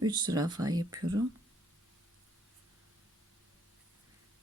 3 zürafa yapıyorum.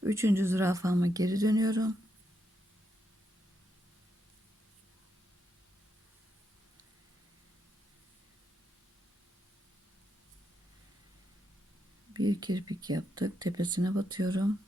Üçüncü zürafama geri dönüyorum. Bir kirpik yaptık. Tepesine batıyorum.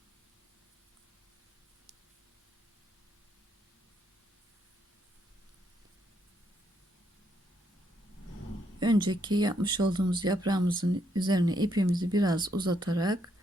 Önceki yapmış olduğumuz yaprağımızın üzerine ipimizi biraz uzatarak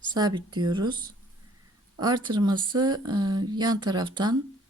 sabitliyoruz. Artırması e, yan taraftan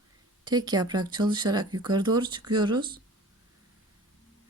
tek yaprak çalışarak yukarı doğru çıkıyoruz.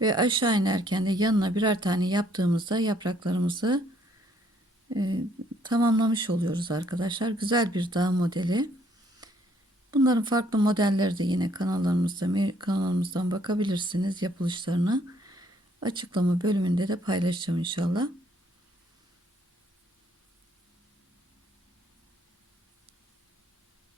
Ve aşağı inerken de yanına birer tane yaptığımızda yapraklarımızı e, tamamlamış oluyoruz arkadaşlar. Güzel bir dağ modeli. Bunların farklı modelleri de yine kanallarımızda kanalımızdan bakabilirsiniz yapılışlarını. Açıklama bölümünde de paylaşacağım inşallah.